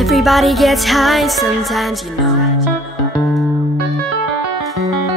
Everybody gets high sometimes, you know.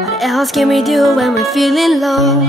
What else can we do when we're feeling low?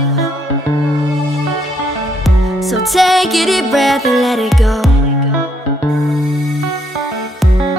So take a deep breath and let it go.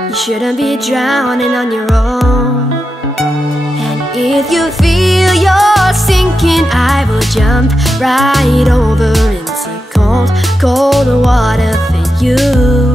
You shouldn't be drowning on your own. And if you feel you're sinking, I will jump right over into cold, cold water for you.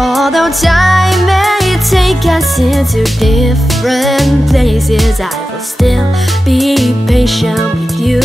Although time may take us into different places, I will still be patient with you.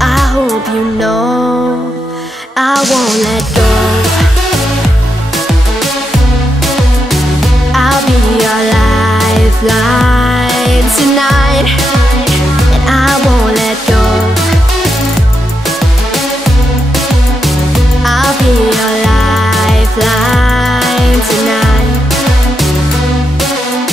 I hope you know I won't let go. I'll be your lifeline tonight, and I won't let go.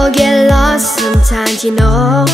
All get lost sometimes, you know.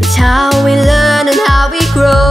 It's how we learn and how we grow.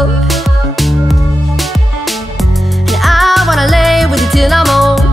And I wanna lay with you till I'm old.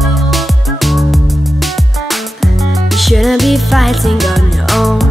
You shouldn't be fighting on your own.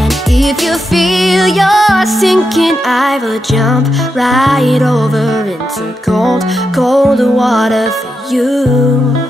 And if you feel you're sinking, I will jump right over into cold, cold water for you.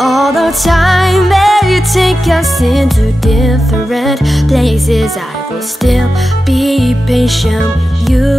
Although time may take us into different places, I will still be patient with you.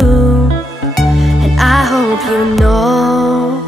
And I hope you know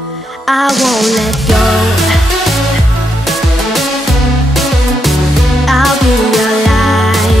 I won't let go. I'll be your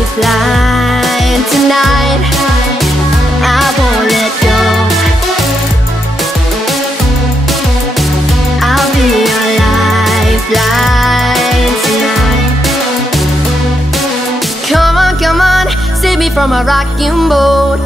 lifeline tonight. Lifeline tonight. Come on, come on, save me from a rocking boat.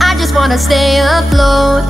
I just wanna stay afloat.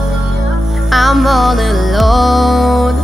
I'm all alone.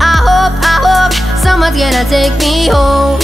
I hope, I hope someone's gonna take me home.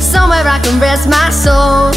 Somewhere I can rest my soul.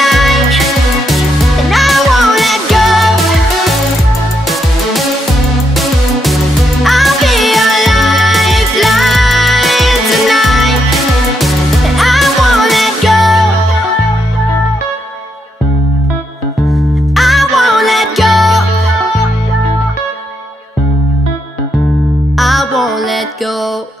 Let go.